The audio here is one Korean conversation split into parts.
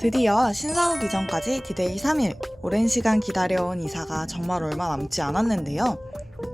드디어 신사옥 이전까지 디데이 3일. 오랜 시간 기다려온 이사가 정말 얼마 남지 않았는데요.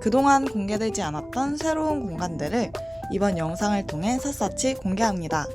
그동안 공개되지 않았던 새로운 공간들을 이번 영상을 통해 샅샅이 공개합니다.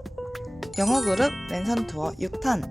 영어그룹 랜선 투어 6탄.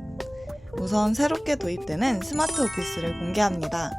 우선 새롭게 도입되는 스마트 오피스를 공개합니다.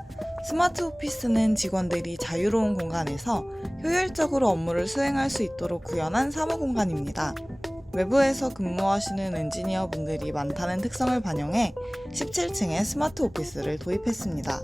스마트 오피스는 직원들이 자유로운 공간에서 효율적으로 업무를 수행할 수 있도록 구현한 사무 공간입니다. 외부에서 근무하시는 엔지니어 분들이 많다는 특성을 반영해 17층에 스마트 오피스를 도입했습니다.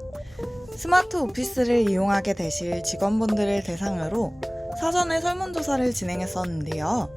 스마트 오피스를 이용하게 되실 직원분들을 대상으로 사전에 설문조사를 진행했었는데요.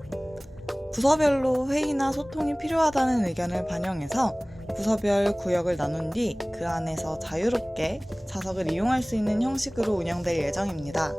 부서별로 회의나 소통이 필요하다는 의견을 반영해서 부서별 구역을 나눈 뒤 그 안에서 자유롭게 좌석을 이용할 수 있는 형식으로 운영될 예정입니다.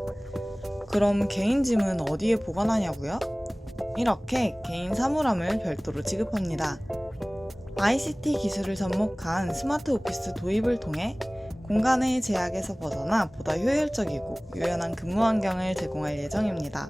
그럼 개인 짐은 어디에 보관하냐고요? 이렇게 개인 사물함을 별도로 지급합니다. ICT 기술을 접목한 스마트 오피스 도입을 통해 공간의 제약에서 벗어나 보다 효율적이고 유연한 근무 환경을 제공할 예정입니다.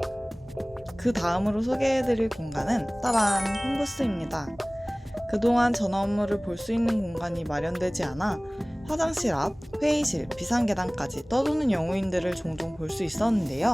그 다음으로 소개해드릴 공간은 따란 폰부스입니다. 그동안 전화 업무를 볼 수 있는 공간이 마련되지 않아 화장실 앞, 회의실, 비상계단까지 떠도는 영우인들을 종종 볼 수 있었는데요.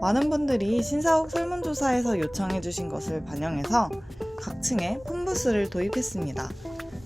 많은 분들이 신사옥 설문조사에서 요청해주신 것을 반영해서 각 층에 폰부스를 도입했습니다.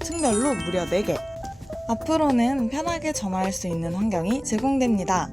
층별로 무려 4개. 앞으로는 편하게 전화할 수 있는 환경이 제공됩니다.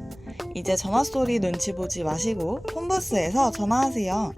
이제 전화 소리 눈치 보지 마시고 폰부스에서 전화하세요.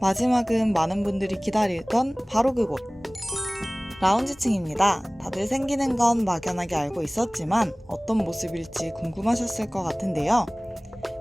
마지막은 많은 분들이 기다리던 바로 그곳. 라운지층입니다. 다들 생기는 건 막연하게 알고 있었지만 어떤 모습일지 궁금하셨을 것 같은데요.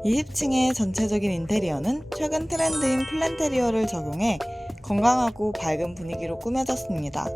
20층의 전체적인 인테리어는 최근 트렌드인 플랜테리어를 적용해 건강하고 밝은 분위기로 꾸며졌습니다.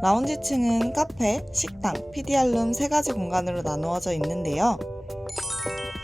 라운지층은 카페, 식당, PDR룸 세 가지 공간으로 나누어져 있는데요.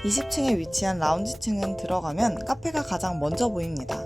20층에 위치한 라운지층은 들어가면 카페가 가장 먼저 보입니다.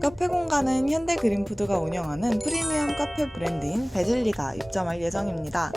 카페 공간은 현대 그린푸드가 운영하는 프리미엄 카페 브랜드인 베즐리가 입점할 예정입니다.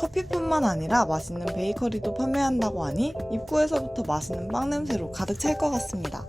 커피뿐만 아니라 맛있는 베이커리도 판매한다고 하니 입구에서부터 맛있는 빵 냄새로 가득 찰 것 같습니다.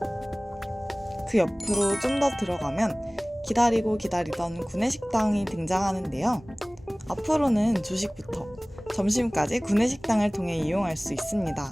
그 옆으로 좀 더 들어가면 기다리고 기다리던 구내식당이 등장하는데요. 앞으로는 주식부터 점심까지 구내식당을 통해 이용할 수 있습니다.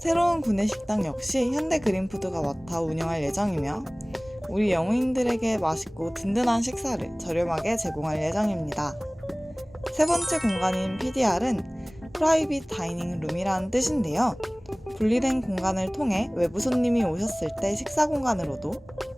새로운 구내식당 역시 현대 그린푸드가 맡아 운영할 예정이며 우리 영웅인들에게 맛있고 든든한 식사를 저렴하게 제공할 예정입니다. 세 번째 공간인 PDR은 프라이빗 다이닝 룸이라는 뜻인데요. 분리된 공간을 통해 외부 손님이 오셨을 때 식사 공간으로도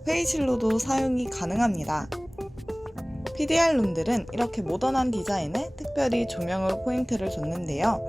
회의실로도 사용이 가능합니다. PDR 룸들은 이렇게 모던한 디자인에 특별히 조명으로 포인트를 줬는데요.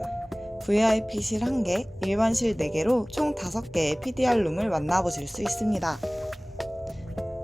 VIP실 1개, 일반실 4개로 총 5개의 PDR 룸을 만나보실 수 있습니다.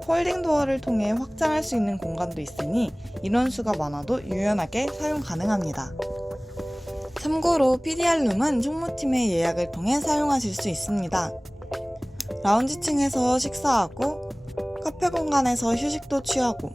폴딩 도어를 통해 확장할 수 있는 공간도 있으니 인원수가 많아도 유연하게 사용 가능합니다. 참고로 PDR룸은 총무팀의 예약을 통해 사용하실 수 있습니다. 라운지층에서 식사하고 카페 공간에서 휴식도 취하고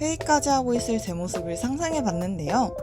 회의까지 하고 있을 제 모습을 상상해 봤는데요.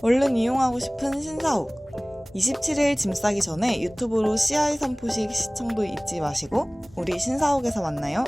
얼른 이용하고 싶은 신사옥 27일 짐 싸기 전에 유튜브로 CI 선포식 시청도 잊지 마시고 우리 신사옥에서 만나요.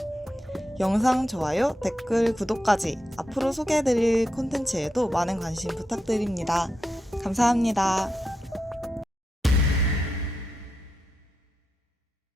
영상 좋아요, 댓글, 구독까지 앞으로 소개해드릴 콘텐츠에도 많은 관심 부탁드립니다. 감사합니다.